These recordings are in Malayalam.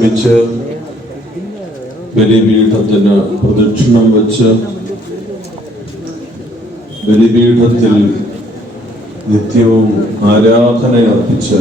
വെച്ച് ബലിപീഠത്തിന് പ്രദക്ഷിണം വെച്ച് ബലിപീഠത്തിൽ നിത്യവും ആരാധന അർപ്പിച്ച്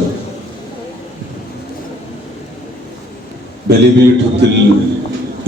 ബലിപീഠത്തിൽ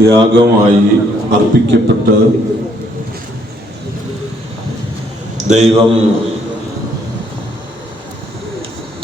യാഗമായി അർപ്പിക്കപ്പെട്ട് ദൈവം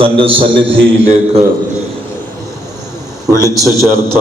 തന്റെ സന്നിധിയിലേക്ക് വിളിച്ചു ചേർത്ത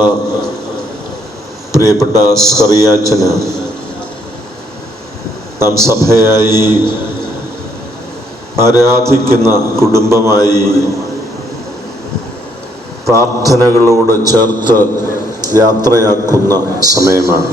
പ്രിയപ്പെട്ട സ്കറിയാച്ചന് നാം സഭയായി ആരാധിക്കുന്ന കുടുംബമായി പ്രാർത്ഥനകളോട് ചേർത്ത് യാത്രയാക്കുന്ന സമയമാണ്.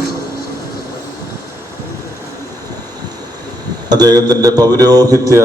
അദ്ദേഹത്തിന്റെ പൗരോഹിത്യ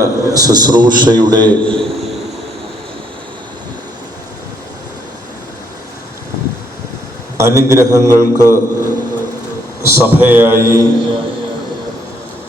ശുശ്രൂഷയുടെ അനുഗ്രഹങ്ങൾക്ക് സഭയായി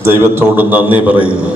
ദൈവത്തോട് നന്ദി പറയുന്നു.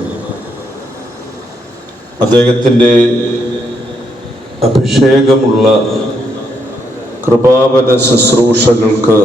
അദ്ദേഹത്തിന്റെ അഭിഷേകമുള്ള കൃപാവര ശുശ്രൂഷകൾക്ക്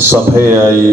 സഭയായി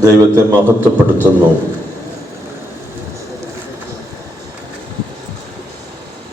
ദൈവത്തെ മഹത്വപ്പെടുത്തുന്നു.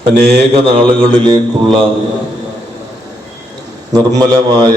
അനേക നാളുകളിലേക്കുള്ള നിർമ്മലമായ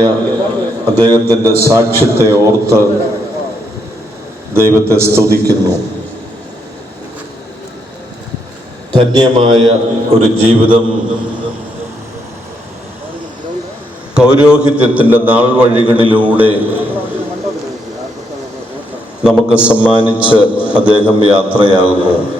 അദ്ദേഹത്തിന്റെ സാക്ഷ്യത്തെ ഓർത്ത് ദൈവത്തെ സ്തുതിക്കുന്നു. ധന്യമായ ഒരു ജീവിതം. പൗരോഹിത്യത്തിന്റെ നാൾ വഴികളിലൂടെ നമുക്ക് സമ്മാനിച്ച് അദ്ദേഹം യാത്രയാകുന്നു.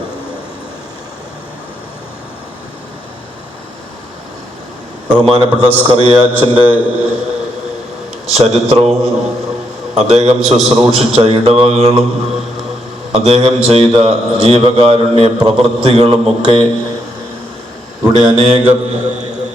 ബഹുമാനപ്പെട്ട സ്കറിയാച്ചന്റെ ചരിത്രവും അദ്ദേഹം ശുശ്രൂഷിച്ച ഇടവകകളും അദ്ദേഹം ചെയ്ത ജീവകാരുണ്യ പ്രവൃത്തികളും ഒക്കെ ഇവിടെ അനേകം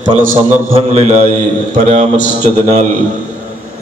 പല സന്ദർഭങ്ങളിലായി പരാമർശിച്ചതിനാൽ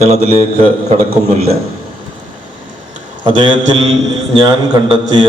ഞാൻ അതിലേക്ക് കടക്കുന്നില്ല. അദ്ദേഹത്തിൽ ഞാൻ കണ്ടെത്തിയ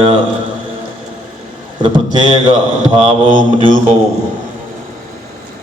ഒരു പ്രത്യേക ഭാവവും രൂപവും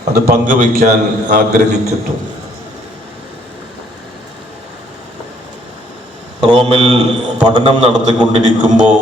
അത് പങ്കുവയ്ക്കാൻ ആഗ്രഹിക്കുന്നു. റോമിൽ പഠനം നടത്തിക്കൊണ്ടിരിക്കുമ്പോൾ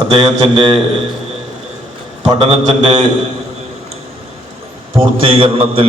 അദ്ദേഹത്തിന്റെ പഠനത്തിന്റെ പൂർത്തീകരണത്തിൽ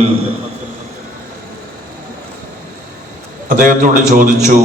അദ്ദേഹത്തോട് ചോദിച്ചു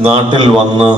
നാട്ടിൽ വന്ന്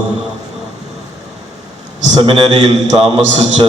സെമിനറിയിൽ താമസിച്ച്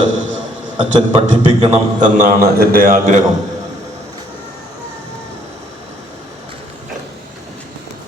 അച്ഛൻ പഠിപ്പിക്കണം എന്നാണ് എന്റെ ആഗ്രഹം.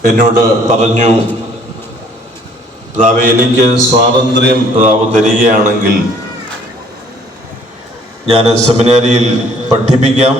എന്നോട് പറഞ്ഞു പിതാവ് എനിക്ക് സ്വാതന്ത്ര്യം പിതാവ് തരികയാണെങ്കിൽ ഞാൻ സെമിനാരിയിൽ പഠിപ്പിക്കാം.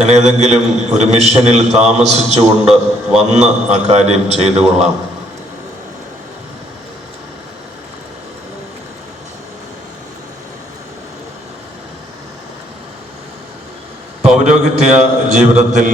ഞാൻ ഏതെങ്കിലും ഒരു മിഷനിൽ താമസിച്ചുകൊണ്ട് വന്ന് ആ കാര്യം ചെയ്തു കൊള്ളാം പൗരോഹിത്യ ജീവിതത്തിൽ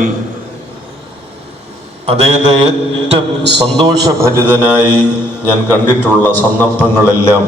അദ്ദേഹത്തെ ഏറ്റവും സന്തോഷഭരിതനായി ഞാൻ കണ്ടിട്ടുള്ള സന്ദർഭങ്ങളെല്ലാം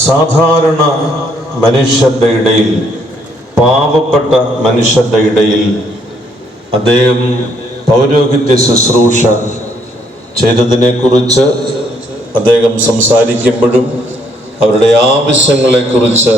സാധാരണ മനുഷ്യരുടെ ഇടയിൽ പാവപ്പെട്ട മനുഷ്യരുടെ ഇടയിൽ അദ്ദേഹം പൗരോഹിത്യ ശുശ്രൂഷ ചെയ്തതിനെക്കുറിച്ച് അദ്ദേഹം സംസാരിക്കുമ്പോഴും അവരുടെ ആവശ്യങ്ങളെക്കുറിച്ച്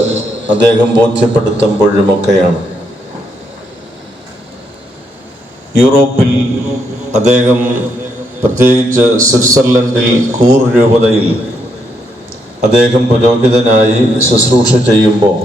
അദ്ദേഹം ബോധ്യപ്പെടുത്തുമ്പോഴുമൊക്കെയാണ്. യൂറോപ്പിൽ അദ്ദേഹം പ്രത്യേകിച്ച് സ്വിറ്റ്സർലൻഡിൽ കൂർ രൂപതയിൽ അദ്ദേഹം പുരോഹിതനായി ശുശ്രൂഷ ചെയ്യുമ്പോൾ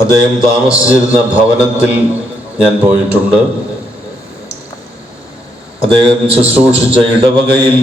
അദ്ദേഹം താമസിച്ചിരുന്ന ഭവനത്തിൽ ഞാൻ പോയിട്ടുണ്ട്. അദ്ദേഹം ശുശ്രൂഷിച്ച ഇടവകയിൽ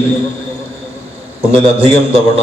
ഒന്നിലധികം തവണ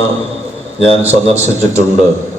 ഞാൻ സന്ദർശിച്ചിട്ടുണ്ട്.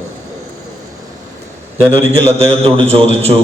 ഞാൻ ഒരിക്കൽ അദ്ദേഹത്തോട് ചോദിച്ചു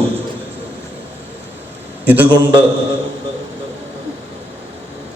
ഇതുകൊണ്ട്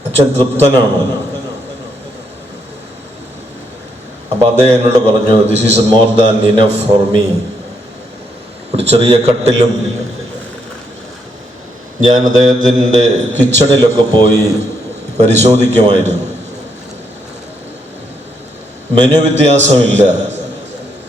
അച്ഛൻ തൃപ്തനാണോ? അപ്പൊ അദ്ദേഹം എന്നോട് പറഞ്ഞു this is more than enough for me ഒരു ചെറിയ കട്ടിലും ഞാൻ അദ്ദേഹത്തിന്റെ കിച്ചണിലൊക്കെ പോയി പരിശോധിക്കുമായിരുന്നു. മെനു വ്യത്യാസമില്ല.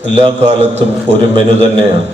എല്ലാ കാലത്തും ഒരു മെനു തന്നെയാണ്.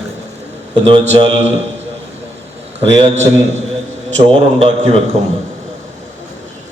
എന്ന് വെച്ചാൽ കറിയാച്ചൻ ചോറുണ്ടാക്കി വെക്കും.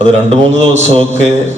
അത് രണ്ട് മൂന്ന് ദിവസമൊക്കെ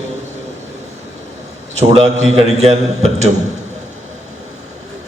ചൂടാക്കി കഴിക്കാൻ പറ്റും.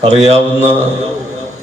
അറിയാവുന്ന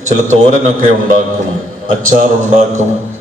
ചില തോരനൊക്കെ ഉണ്ടാക്കും. അച്ചാറുണ്ടാക്കും.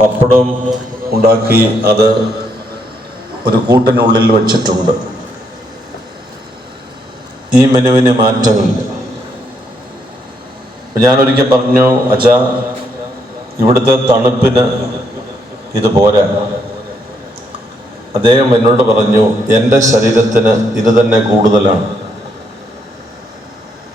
പപ്പടം ഉണ്ടാക്കി അത് ഒരു കൂട്ടിനുള്ളിൽ വച്ചിട്ടുണ്ട്. ഈ മെനുവിന് മാറ്റമില്ല. ഞാൻ ഒരിക്കൽ പറഞ്ഞു അച്ഛാ ഇവിടുത്തെ തണുപ്പിന് ഇത് പോരാ. അദ്ദേഹം എന്നോട് പറഞ്ഞു എന്റെ ശരീരത്തിന് ഇത് തന്നെ കൂടുതലാണ്.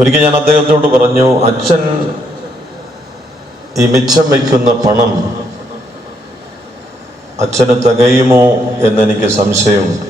ഒരിക്കൽ ഞാൻ അദ്ദേഹത്തോട് പറഞ്ഞു അച്ഛൻ ഈ മിച്ചം വയ്ക്കുന്ന പണം അച്ഛന് തികയുമോ എന്നെനിക്ക് സംശയമുണ്ട്.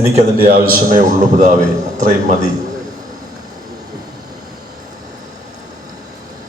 എനിക്കതിന്റെ ആവശ്യമേ ഉള്ളൂ പിതാവേ. അത്രയും മതി.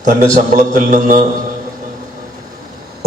തന്റെ ശമ്പളത്തിൽ നിന്ന്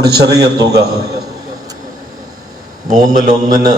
ഒരു ചെറിയ തുക മൂന്നിലൊന്നിന്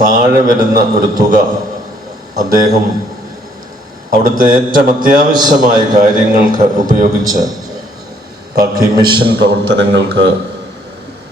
താഴെ വരുന്ന ഒരു തുക അദ്ദേഹം അവിടുത്തെ ഏറ്റവും അത്യാവശ്യമായ കാര്യങ്ങൾക്ക് ഉപയോഗിച്ച് ബാക്കി മിഷൻ പ്രവർത്തനങ്ങൾക്ക്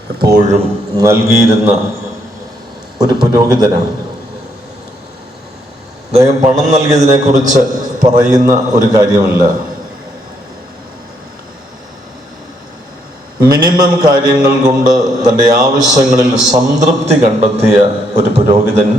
എപ്പോഴും നൽകിയിരുന്ന ഒരു പുരോഹിതനാണ്. അദ്ദേഹം പണം നൽകിയതിനെ കുറിച്ച് പറയുന്ന ഒരു കാര്യമല്ല മിനിമം കാര്യങ്ങൾ കൊണ്ട് തന്റെ ആവശ്യങ്ങളിൽ സംതൃപ്തി കണ്ടെത്തിയ ഒരു പുരോഹിതൻ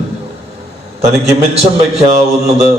തനിക്ക് മിച്ചം വയ്ക്കാവുന്നത്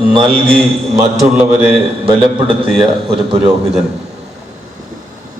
നൽകി മറ്റുള്ളവരെ ബലപ്പെടുത്തിയ ഒരു പുരോഹിതൻ.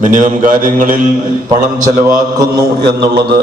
മിനിമം കാര്യങ്ങളിൽ പണം ചെലവാക്കുന്നു എന്നുള്ളത്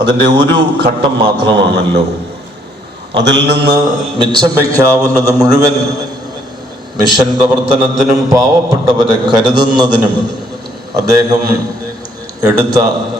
അതിന്റെ ഒരു ഘട്ടം മാത്രമാണല്ലോ. അതിൽ നിന്ന് മിച്ചം വയ്ക്കാവുന്നത് മുഴുവൻ മിഷൻ പ്രവർത്തനത്തിനും പാവപ്പെട്ടവരെ കരുതുന്നതിനും അദ്ദേഹം എടുത്ത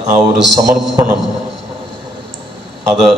ആ ഒരു സമർപ്പണം അത്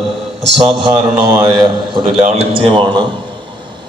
അസാധാരണമായ ഒരു ലാളിത്യമാണ്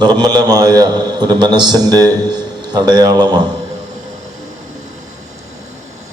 നിർമ്മലമായ ഒരു മനസ്സിന്റെ അടയാളമാണ്.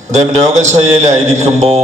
അദ്ദേഹം രോഗശൈലിയിലായിരിക്കുമ്പോൾ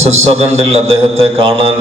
സ്വിറ്റ്സർലൻഡിൽ അദ്ദേഹത്തെ കാണാൻ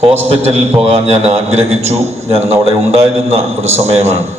ഹോസ്പിറ്റലിൽ പോകാൻ ഞാൻ ആഗ്രഹിച്ചു. ഞാൻ അവിടെ ഉണ്ടായിരുന്ന ഒരു സമയമാണ്.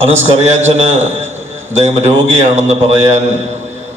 അന്ന് സ്കറിയാച്ചന് അദ്ദേഹം രോഗിയാണെന്ന് പറയാൻ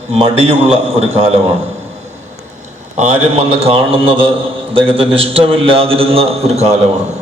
മടിയുള്ള ഒരു കാലമാണ്. ആരും വന്ന് കാണുന്നത് അദ്ദേഹത്തിന് ഇഷ്ടമില്ലാതിരുന്ന ഒരു കാലമാണ്.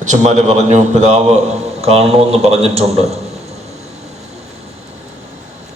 അച്ഛന്മാര് പറഞ്ഞു പിതാവ് കാണണമെന്ന് പറഞ്ഞിട്ടുണ്ട്.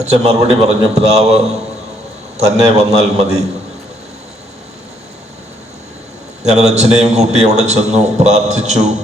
അച്ഛൻ മറുപടി പറഞ്ഞു പിതാവ് തന്നെ വന്നാൽ മതി. ഞങ്ങൾ അച്ഛനെയും കൂട്ടി അവിടെ ചെന്നു പ്രാർത്ഥിച്ചു.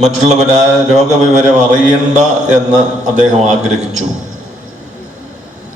മറ്റുള്ളവരാ രോഗവിവരം അറിയണ്ട എന്ന് അദ്ദേഹം ആഗ്രഹിച്ചു.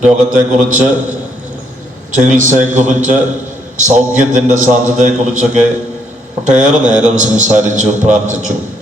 രോഗത്തെക്കുറിച്ച് ചികിത്സയെക്കുറിച്ച് സൗഖ്യത്തിന്റെ സാധ്യതയെക്കുറിച്ചൊക്കെ ഒട്ടേറെ നേരം സംസാരിച്ചു പ്രാർത്ഥിച്ചു.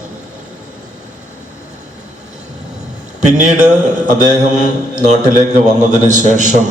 പിന്നീട് അദ്ദേഹം നാട്ടിലേക്ക് വന്നതിന് ശേഷം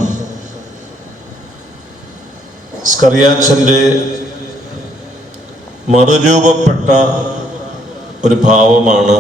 സ്കറിയാച്ചന്റെ മറുരൂപപ്പെട്ട ഒരു ഭാവമാണ്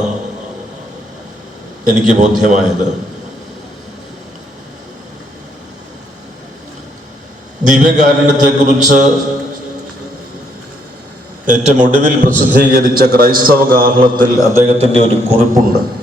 എനിക്ക് ബോധ്യമായത്. ദിവ്യകാരുണ്യത്തെക്കുറിച്ച് ഏറ്റവും ഒടുവിൽ പ്രസിദ്ധീകരിച്ച ക്രൈസ്തവ കാരണത്തിൽ അദ്ദേഹത്തിന്റെ ഒരു കുറിപ്പുണ്ട്.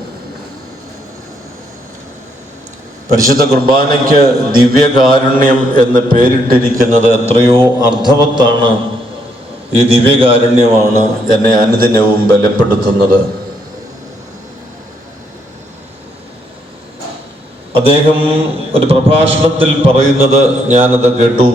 പരിശുദ്ധ കുർബാനയ്ക്ക് ദിവ്യകാരുണ്യം എന്ന് പേരിട്ടിരിക്കുന്നത് എത്രയോ അർത്ഥവത്താണ്. ഈ ദിവ്യകാരുണ്യമാണ് എന്നെ അനുദിനവും ബലപ്പെടുത്തുന്നത്. അദ്ദേഹം ഒരു പ്രഭാഷണത്തിൽ പറയുന്നത് ഞാനത് കേട്ടു.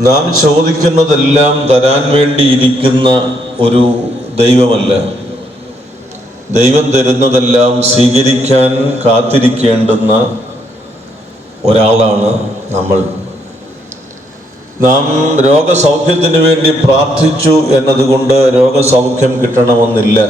നാം ചോദിക്കുന്നതെല്ലാം തരാൻ വേണ്ടിയിരിക്കുന്ന ഒരു ദൈവമല്ല. ദൈവം തരുന്നതെല്ലാം സ്വീകരിക്കാൻ കാത്തിരിക്കേണ്ടുന്ന ഒരാളാണ് നമ്മൾ. നാം രോഗസൗഖ്യത്തിന് വേണ്ടി പ്രാർത്ഥിച്ചു എന്നതുകൊണ്ട് രോഗസൗഖ്യം കിട്ടണമെന്നില്ല.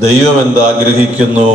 ദൈവം എന്താഗ്രഹിക്കുന്നു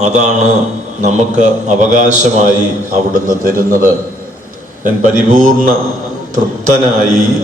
അതാണ് നമുക്ക് അവകാശമായി അവിടുന്ന് തരുന്നത്. ഞാൻ പരിപൂർണ തൃപ്തനായി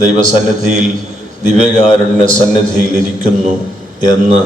ദൈവസന്നിധിയിൽ ദിവ്യകാരുണ്യ സന്നിധിയിൽ ഇരിക്കുന്നു എന്ന്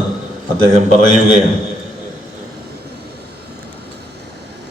അദ്ദേഹം പറയുകയാണ്.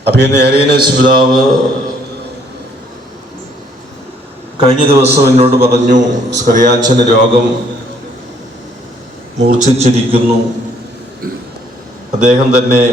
അഭിയന്ന ഏലിയനസ് പിതാവ് കഴിഞ്ഞ ദിവസം എന്നോട് പറഞ്ഞു സ്ക്രിയാച്ചന് രോഗം മൂർച്ഛിച്ചിരിക്കുന്നു. അദ്ദേഹം തന്നെ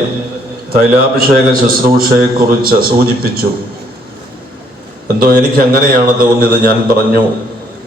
തൈലാഭിഷേക ശുശ്രൂഷയെക്കുറിച്ച് സൂചിപ്പിച്ചു. എന്തോ എനിക്ക് അങ്ങനെയാണ് തോന്നിയത് ഞാൻ പറഞ്ഞു.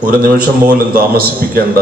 ഒരു നിമിഷം പോലും താമസിപ്പിക്കേണ്ട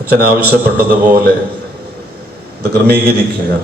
അച്ഛൻ ആവശ്യപ്പെട്ടതുപോലെ ഇത് ക്രമീകരിക്കുക.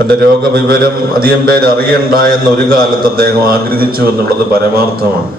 തന്റെ രോഗവിവരം അധികം പേര് അറിയണ്ട എന്ന് ഒരു കാലത്ത് അദ്ദേഹം ആഗ്രഹിച്ചു എന്നുള്ളത് പരമാർത്ഥമാണ്.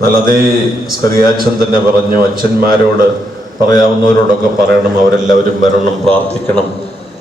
എന്നാൽ അതേ സ്കറിയാച്ചൻ തന്നെ പറഞ്ഞു അച്ഛന്മാരോട് പറയാവുന്നവരോടൊക്കെ പറയണം അവരെല്ലാവരും വരണം പ്രാർത്ഥിക്കണം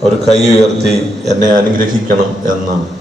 അവർ കൈ ഉയർത്തി എന്നെ അനുഗ്രഹിക്കണം എന്നാണ്.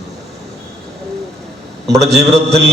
നമ്മുടെ ജീവിതത്തിൽ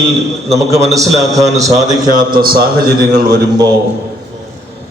നമുക്ക് മനസ്സിലാക്കാൻ സാധിക്കാത്ത സാഹചര്യങ്ങൾ വരുമ്പോൾ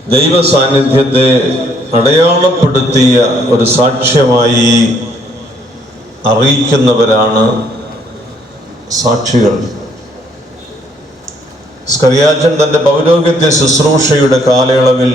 ദൈവ സാന്നിധ്യത്തെ അടയാളപ്പെടുത്തിയ ഒരു സാക്ഷ്യമായി അറിയിക്കുന്നവരാണ് സാക്ഷികൾ. സ്കറിയാജൻ തന്റെ പൗരോഗ്യത്തെ ശുശ്രൂഷയുടെ കാലയളവിൽ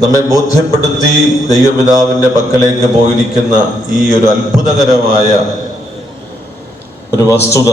നമ്മെ ബോധ്യപ്പെടുത്തി ദൈവപിതാവിന്റെ പക്കലേക്ക് പോയിരിക്കുന്ന ഈ ഒരു അത്ഭുതകരമായ ഒരു വസ്തുത.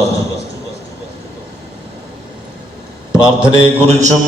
പ്രാർത്ഥനയെക്കുറിച്ചും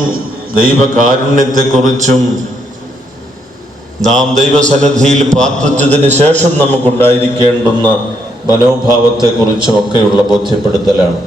ദൈവകാരുണ്യത്തെക്കുറിച്ചും നാം ദൈവസന്നിധിയിൽ പ്രാർത്ഥിച്ചതിന് ശേഷം നമുക്കുണ്ടായിരിക്കേണ്ടുന്ന മനോഭാവത്തെക്കുറിച്ചും ഒക്കെയുള്ള ബോധ്യപ്പെടുത്തലാണ്.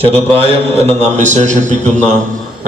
ചെറുപ്രായം എന്ന് നാം വിശേഷിപ്പിക്കുന്ന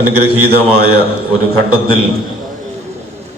അനുഗ്രഹീതമായ ഒരു ഘട്ടത്തിൽ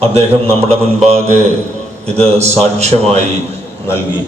അദ്ദേഹം നമ്മുടെ മുൻപാകെ ഇത് സാക്ഷ്യമായി നൽകി.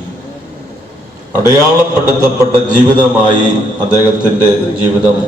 അടയാളപ്പെടുത്തപ്പെട്ട ജീവിതമായി അദ്ദേഹത്തിന്റെ ജീവിതം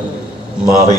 മാറി.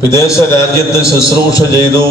വിദേശ രാജ്യത്ത് ശുശ്രൂഷ ചെയ്തു.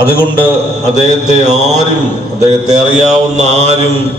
അതുകൊണ്ട് അദ്ദേഹത്തെ ആരും അദ്ദേഹത്തെ അറിയാവുന്ന ആരും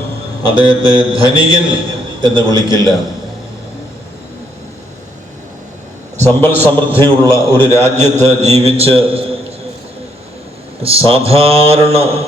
അദ്ദേഹത്തെ ധനികൻ എന്ന് വിളിക്കില്ല. സമ്പൽ സമൃദ്ധിയുള്ള ഒരു രാജ്യത്ത് ജീവിച്ച് സാധാരണ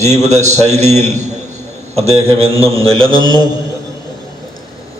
ജീവിത ശൈലിയിൽ അദ്ദേഹം എന്നും നിലനിന്നു.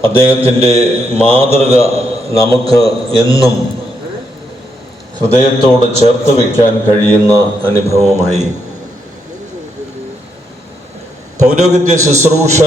അദ്ദേഹത്തിന്റെ മാതൃക നമുക്ക് എന്നും ഹൃദയത്തോട് ചേർത്ത് വയ്ക്കാൻ കഴിയുന്ന അനുഭവമായി. പൗരോഹിത്യ ശുശ്രൂഷ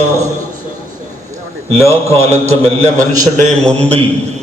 എല്ലാ കാലത്തും എല്ലാ മനുഷ്യരുടെയും മുമ്പിൽ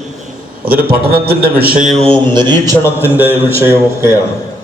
അതൊരു പഠനത്തിന്റെ വിഷയവും നിരീക്ഷണത്തിന്റെ വിഷയവുമൊക്കെയാണ്.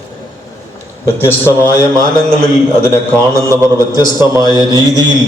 വ്യത്യസ്തമായ മാനങ്ങളിൽ അതിനെ കാണുന്നവർ വ്യത്യസ്തമായ രീതിയിൽ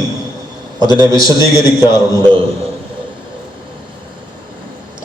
അതിനെ വിശദീകരിക്കാറുണ്ട്.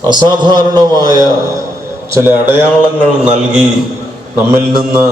അസാധാരണമായ ചില അടയാളങ്ങൾ നൽകി നമ്മിൽ നിന്ന്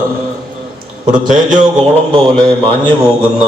ഒരു തേജോ ഗോളം പോലെ മാഞ്ഞു പോകുന്ന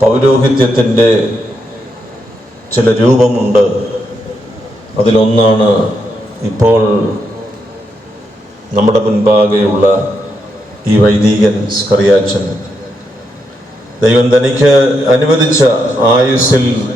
പൗരോഹിത്യത്തിന്റെ ചില രൂപമുണ്ട്. അതിലൊന്നാണ് ഇപ്പോൾ നമ്മുടെ മുൻപാകെയുള്ള ഈ വൈദികൻ സ്കറിയാച്ചൻ. ദൈവം തനിക്ക് അനുവദിച്ച ആയുസ്സിൽ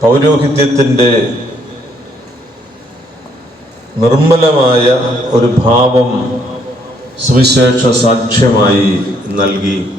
പൗരോഹിത്യത്തിന്റെ നിർമ്മലമായ ഒരു ഭാവം സുവിശേഷ സാക്ഷ്യമായി നൽകി.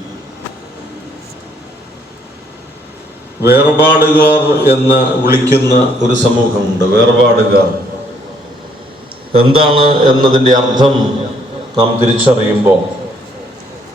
വേർപാടുകാർ എന്ന് വിളിക്കുന്ന ഒരു സമൂഹമുണ്ട് വേർപാടുകാർ. എന്താണ് എന്നതിന്റെ അർത്ഥം നാം തിരിച്ചറിയുമ്പോൾ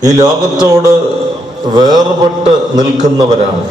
ഈ ലോകത്തോട് വേർപെട്ട് നിൽക്കുന്നവരാണ്.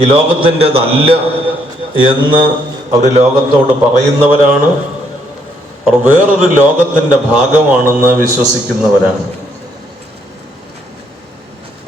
ഈ ലോകത്തിന്റെതല്ല എന്ന് അവർ ലോകത്തോട് പറയുന്നവരാണ്. അവർ വേറൊരു ലോകത്തിന്റെ ഭാഗമാണെന്ന് വിശ്വസിക്കുന്നവരാണ്.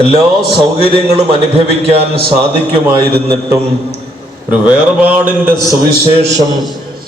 എല്ലാ സൗകര്യങ്ങളും അനുഭവിക്കാൻ സാധിക്കുമായിരുന്നിട്ടും ഒരു വേർപാടിന്റെ സുവിശേഷം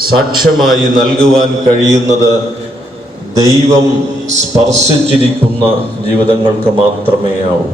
സാക്ഷ്യമായി നൽകുവാൻ കഴിയുന്നത് ദൈവം സ്പർശിച്ചിരിക്കുന്ന ജീവിതങ്ങൾക്ക് മാത്രമേ ആവൂ.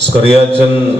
സ്കറിയാച്ചൻ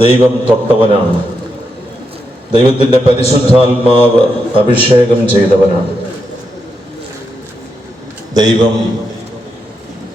ദൈവം തൊട്ടവനാണ്. ദൈവത്തിന്റെ പരിശുദ്ധാത്മാവ് അഭിഷേകം ചെയ്തവനാണ്. ദൈവം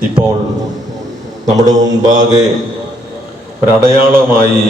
ഇപ്പോൾ നമ്മുടെ മുൻപാകെ ഒരടയാളമായി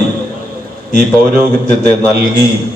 ഈ പൗരോഹിത്യത്തെ നൽകി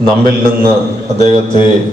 നമ്മിൽ നിന്ന് അദ്ദേഹത്തെ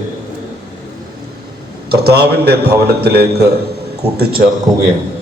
കർത്താവിന്റെ ഭവനത്തിലേക്ക് കൂട്ടിച്ചേർക്കുകയാണ്.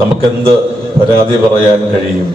നമുക്കെന്ത് പരാതി പറയാൻ കഴിയും?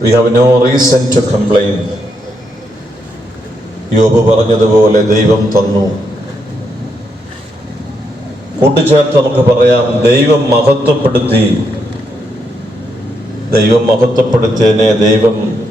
We have no reason to complain Job പറഞ്ഞതുപോലെ ദൈവം തന്നു. കൂട്ടിച്ചേർത്ത് നമുക്ക് പറയാം ദൈവം മഹത്വപ്പെടുത്തി. ദൈവം മഹത്വപ്പെടുത്തിയതിനെ ദൈവം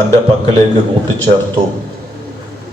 തന്റെ പക്കലേക്ക് കൂട്ടിച്ചേർത്തു.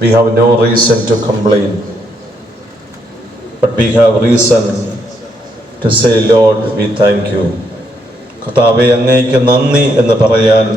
We have no reason to complain but we have reason to say Lord we thank you കർത്താവെ അങ്ങേക്ക് നന്ദി എന്ന് പറയാൻ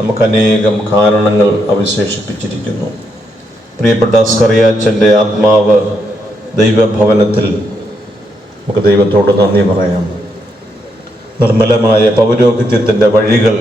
നമുക്ക് അനേകം കാരണങ്ങൾ അവശേഷിപ്പിച്ചിരിക്കുന്നു. പ്രിയപ്പെട്ട സ്കറിയാച്ചന്റെ ആത്മാവ് ദൈവഭവനത്തിൽ നമുക്ക് ദൈവത്തോട് നന്ദി പറയാം. നിർമ്മലമായ പൗരോഹിത്യത്തിന്റെ വഴികൾ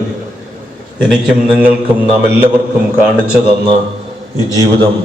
എനിക്കും നിങ്ങൾക്കും നാം എല്ലാവർക്കും കാണിച്ചു തന്ന ഈ ജീവിതം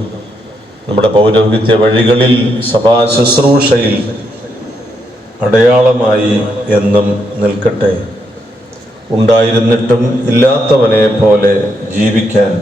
നമ്മുടെ പൗരോഹിത്യ വഴികളിൽ സഭാ ശുശ്രൂഷയിൽ അടയാളമായി എന്നും നിൽക്കട്ടെ. ഉണ്ടായിരുന്നിട്ടും ഇല്ലാത്തവനെ പോലെ ജീവിക്കാൻ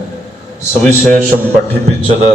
സുവിശേഷം പഠിപ്പിച്ചത്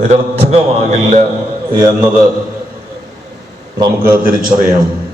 നിരർത്ഥകമാകില്ല എന്നത് നമുക്ക് തിരിച്ചറിയാം.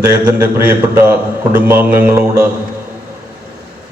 അദ്ദേഹത്തിന്റെ പ്രിയപ്പെട്ട കുടുംബാംഗങ്ങളോട്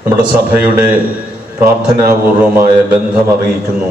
നമ്മുടെ സഭയുടെ പ്രാർത്ഥനാപൂർവമായ ബന്ധമറിയിക്കുന്നു.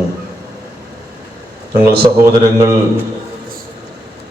ഞങ്ങൾ സഹോദരങ്ങൾ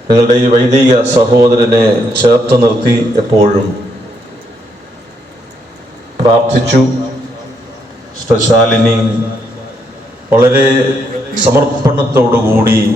നിങ്ങളുടെ ഈ വൈദിക സഹോദരനെ ചേർത്ത് നിർത്തി എപ്പോഴും പ്രാർത്ഥിച്ചു. സ്പെശാലിനി വളരെ സമർപ്പണത്തോടുകൂടി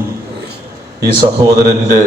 ഈ സഹോദരന്റെ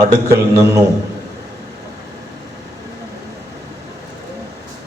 അടുക്കൽ നിന്നു.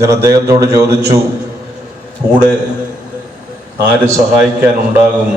ഞാൻ അദ്ദേഹത്തോട് ചോദിച്ചു കൂടെ ആര് സഹായിക്കാനുണ്ടാകും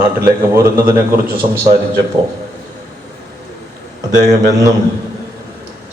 നാട്ടിലേക്ക് പോരുന്നതിനെ കുറിച്ച് സംസാരിച്ചപ്പോൾ? അദ്ദേഹം എന്നും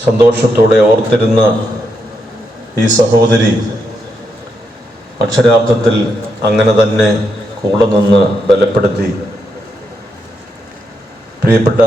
സന്തോഷത്തോടെ ഓർത്തിരുന്ന ഈ സഹോദരി അക്ഷരാർത്ഥത്തിൽ അങ്ങനെ തന്നെ കൂടെ നിന്ന് ബലപ്പെടുത്തി. പ്രിയപ്പെട്ട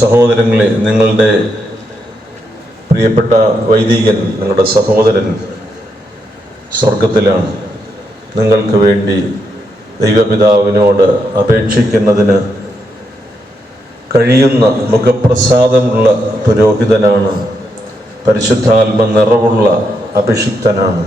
സഹോദരങ്ങളെ നിങ്ങളുടെ പ്രിയപ്പെട്ട വൈദികൻ നിങ്ങളുടെ സഹോദരൻ സ്വർഗത്തിലാണ് നിങ്ങൾക്ക് വേണ്ടി ദൈവപിതാവിനോട് അപേക്ഷിക്കുന്നതിന് കഴിയുന്ന മുഖപ്രസാദമുള്ള പുരോഹിതനാണ് പരിശുദ്ധാത്മ നിറവുള്ള അഭിഷിക്തനാണ്.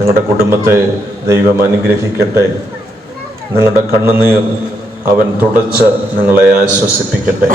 നിങ്ങളുടെ കുടുംബത്തെ ദൈവം അനുഗ്രഹിക്കട്ടെ. നിങ്ങളുടെ കണ്ണുനീർ അവൻ തുടച്ച് നിങ്ങളെ ആശ്വസിപ്പിക്കട്ടെ.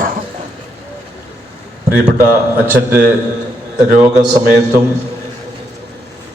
പ്രിയപ്പെട്ട അച്ഛന്റെ രോഗസമയത്തും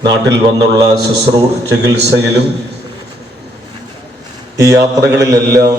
നാട്ടിൽ വന്നുള്ള ശുശ്രൂ ചികിത്സയിലും ഈ യാത്രകളിലെല്ലാം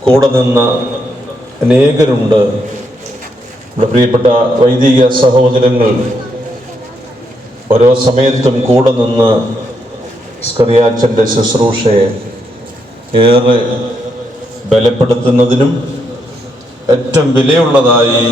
കൂടെ നിന്ന അനേകരുണ്ട്. നമ്മുടെ പ്രിയപ്പെട്ട വൈദിക സഹോദരങ്ങൾ ഓരോ സമയത്തും കൂടെ നിന്ന് സ്കറിയാച്ചന്റെ ശുശ്രൂഷയെ ഏറെ ബലപ്പെടുത്തുന്നതിനും ഏറ്റവും വിലയുള്ളതായി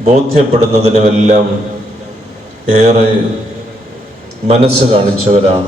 ബോധ്യപ്പെടുന്നതിനുമെല്ലാം ഏറെ മനസ്സ് കാണിച്ചവരാണ്.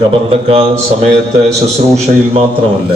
കബറടക്ക സമയത്തെ ശുശ്രൂഷയിൽ മാത്രമല്ല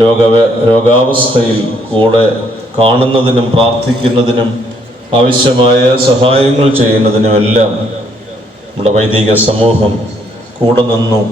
രോഗ രോഗാവസ്ഥയിൽ കൂടെ കാണുന്നതിനും പ്രാർത്ഥിക്കുന്നതിനും ആവശ്യമായ സഹായങ്ങൾ ചെയ്യുന്നതിനുമെല്ലാം നമ്മുടെ വൈദിക സമൂഹം കൂടെ നിന്നു.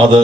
അത്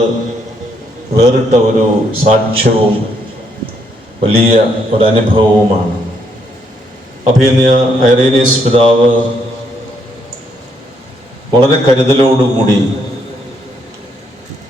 വേറിട്ട ഒരു സാക്ഷ്യവും വലിയ ഒരനുഭവവുമാണ് അഭിനയ ഐറേനിയസ് പിതാവ് വളരെ കരുതലോടുകൂടി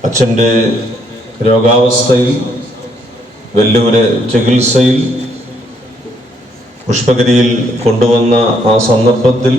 അച്ഛന്റെ രോഗാവസ്ഥയിൽ വെല്ലൂര് ചികിത്സയിൽ പുഷ്പഗിരിയിൽ കൊണ്ടുവന്ന ആ സന്ദർഭത്തിൽ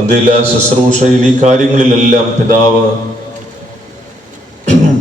പന്തിയില ശുശ്രൂഷയിൽ ഈ കാര്യങ്ങളിലെല്ലാം പിതാവ്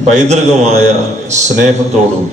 പൈതൃകമായ സ്നേഹത്തോടും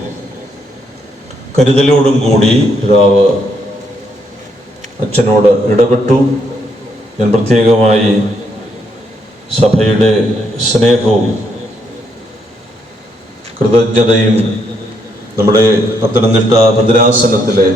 കരുതലോടും കൂടി പിതാവ് അച്ഛനോട് ഇടപെട്ടു. ഞാൻ പ്രത്യേകമായി സഭയുടെ സ്നേഹവും കൃതജ്ഞതയും നമ്മുടെ പത്തനംതിട്ട ഭദ്രാസനത്തിലെ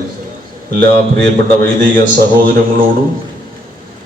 എല്ലാ പ്രിയപ്പെട്ട വൈദിക സഹോദരങ്ങളോടും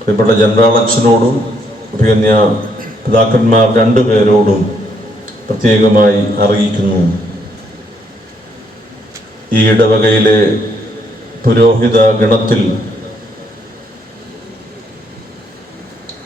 പ്രിയപ്പെട്ട ജനറൽ അച്ഛനോടും പ്രിയന്യ പിതാക്കന്മാർ രണ്ടു പേരോടും പ്രത്യേകമായി അറിയിക്കുന്നു. ഈ ഇടവകയിലെ പുരോഹിത ഗണത്തിൽ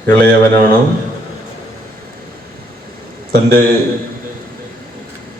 ഇളയവനാണ്. തന്റെ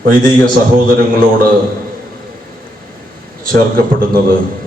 വൈദിക സഹോദരങ്ങളോട് ചേർക്കപ്പെടുന്നത്.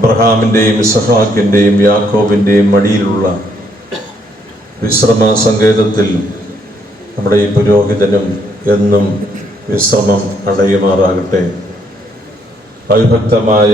അബ്രഹാമിന്റെയും ഇസഹാക്കിന്റെയും യാക്കോബിന്റെയും മടിയിലുള്ള വിശ്രമ സങ്കേതത്തിൽ നമ്മുടെ ഈ പുരോഹിതനും എന്നും വിശ്രമം അടയുമാറാകട്ടെ. അവിഭക്തമായ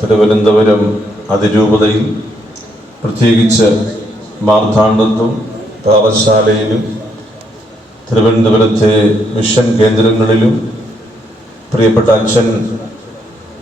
തിരുവനന്തപുരം അതിരൂപതയിൽ പ്രത്യേകിച്ച് മാർത്താണ്ഡത്തും പാറശാലയിലും തിരുവനന്തപുരത്തെ മിഷൻ കേന്ദ്രങ്ങളിലും പ്രിയപ്പെട്ട അച്ഛൻ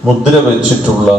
മുദ്ര വെച്ചിട്ടുള്ള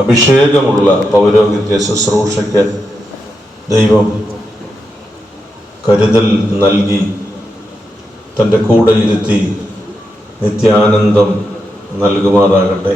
അഭിഷേകമുള്ള പൗരോഹിത്യ ശുശ്രൂഷയ്ക്ക് ദൈവം കരുതൽ നൽകി തന്റെ കൂടെ ഇരുത്തി നിത്യാനന്ദം നൽകുമാറാകട്ടെ.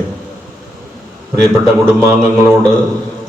പ്രിയപ്പെട്ട കുടുംബാംഗങ്ങളോട്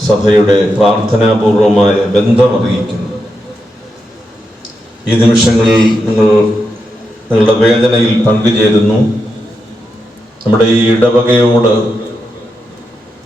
സഭയുടെ പ്രാർത്ഥനാപൂർവമായ ബന്ധം അറിയിക്കുന്നു ഈ നിമിഷങ്ങളിൽ നിങ്ങൾ നിങ്ങളുടെ വേദനയിൽ പങ്കുചേരുന്നു. നമ്മുടെ ഈ ഇടവകയോട്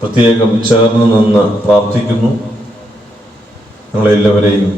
പ്രത്യേകം ചേർന്ന് നിന്ന് പ്രാർത്ഥിക്കുന്നു. നിങ്ങളെല്ലാവരെയും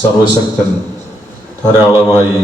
സർവശക്തൻ ധാരാളമായി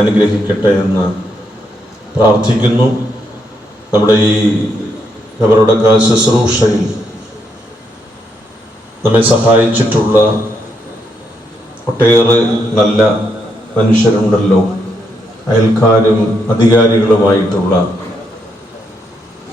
അനുഗ്രഹിക്കട്ടെ എന്ന് പ്രാർത്ഥിക്കുന്നു. നമ്മുടെ ഈ കബറടക്ക ശുശ്രൂഷയിൽ നമ്മെ സഹായിച്ചിട്ടുള്ള ഒട്ടേറെ നല്ല മനുഷ്യരുണ്ടല്ലോ. അയൽക്കാരും അധികാരികളുമായിട്ടുള്ള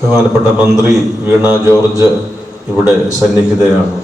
ബഹുമാനപ്പെട്ട മന്ത്രി വീണ ജോർജ് ഇവിടെ സന്നിഹിതയാണ്.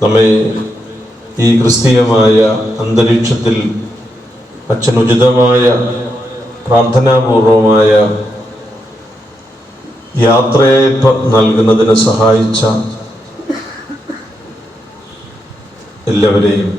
നമ്മെ ഈ ക്രിസ്തീയമായ അന്തരീക്ഷത്തിൽ അച്ഛനുചിതമായ പ്രാർത്ഥനാപൂർവമായ യാത്രയയപ്പ് നൽകുന്നതിന് സഹായിച്ച എല്ലാവരെയും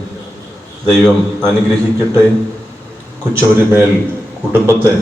ദൈവം അനുഗ്രഹിക്കട്ടെ. കൊച്ചുവരുമേൽ കുടുംബത്തെ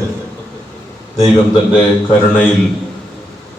ദൈവം തന്റെ കരുണയിൽ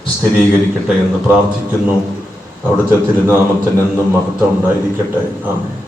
സ്ഥിരീകരിക്കട്ടെ എന്ന് പ്രാർത്ഥിക്കുന്നു. അവിടുത്തെ തിരുനാമത്തിനെന്നും മഹത്വം ഉണ്ടായിരിക്കട്ടെ. ആമേൻ.